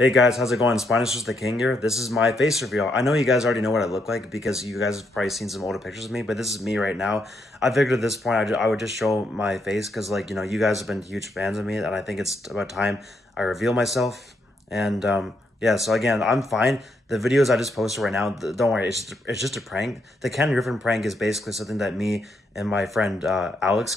Hey guys, how's it going? Spinosaurus the King here. This is my face reveal. I know you guys already know what I look like because you guys have probably seen some older pictures of me, but this is me right now. I figured at this point I, I would just show my face because, like, you know, you guys have been huge fans of me, and I think it's about time I reveal myself. And um, yeah, so again, I'm fine. The videos I just posted right now, don't worry, it's just, it's just a prank. The Ken Griffin prank is basically something that me and my friend uh, Alex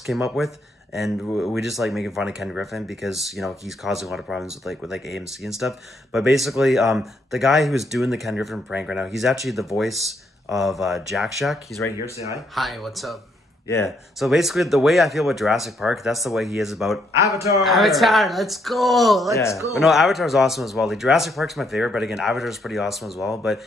came up with and we just like making fun of Ken Griffin because you know he's causing a lot of problems with like with like AMC and stuff. But basically, um, the guy who's doing the Ken Griffin prank right now, he's actually the voice of uh, Jack Shack. He's right here. Say hi. Hi. What's up? Yeah. So basically, the way I feel about Jurassic Park, that's the way he is about Avatar. Avatar. Let's go. Let's yeah. go. But no, Avatar's awesome as well. Like Jurassic Park's my favorite, but again, Avatar's pretty awesome as well. But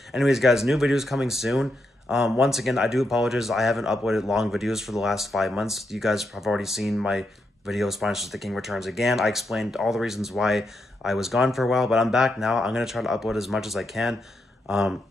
anyways, guys, new videos coming soon. Um, once again, I do apologize. I haven't uploaded long videos for the last five months. You guys have already seen my video Spinosaurus The King Returns again. I explained all the reasons why I was gone for a while, but I'm back now. I'm going to try to upload as much as I can. Um,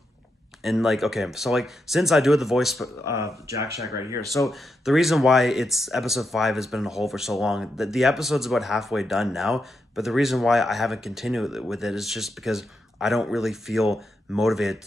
and like, okay, so like, since I do the voice uh, Jack Shack right here, so the reason why it's episode five has been in a hole for so long, the, the episode's about halfway done now, but the reason why I haven't continued with it is just because I don't really feel motivated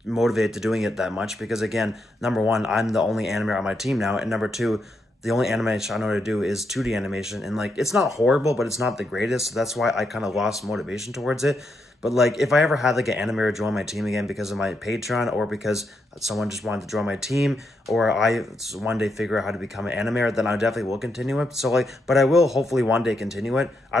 motivated to doing it that much because again number one i'm the only animator on my team now and number two the only animation I know how to do is 2D animation. And like, it's not horrible, but it's not the greatest. So that's why I kind of lost motivation towards it. But like, if I ever had like an animator join my team again because of my Patreon or because someone just wanted to join my team or I one day figure out how to become an animator, then I definitely will continue it. So like, but I will hopefully one day continue it. I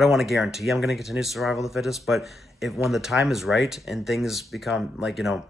don't want to guarantee I'm going to continue Survival of the Fittest, but if when the time is right and things become like, you know,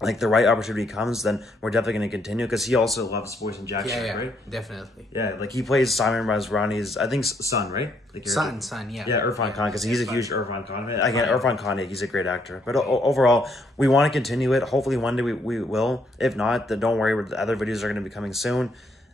like the right opportunity comes, then we're definitely going to continue because he also loves voicing Jack yeah, yeah, right? Definitely. Yeah, like he plays Simon Masrani's, I think son, right? Like son, son, yeah. Yeah, Irfan yeah. Khan because he's a huge Irfan Khan fan. Again, Irfan Khan, yeah, he's a great actor. But o- overall, we want to continue it. Hopefully, one day we, we will. If not, then don't worry. The other videos are going to be coming soon.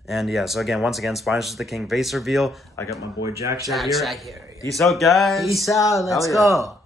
And yeah, so again, once again, Spinosaurus the King face reveal. I got my boy Jack Shack Jack here. Shack here. Peace out, guys. Peace out. Let's go.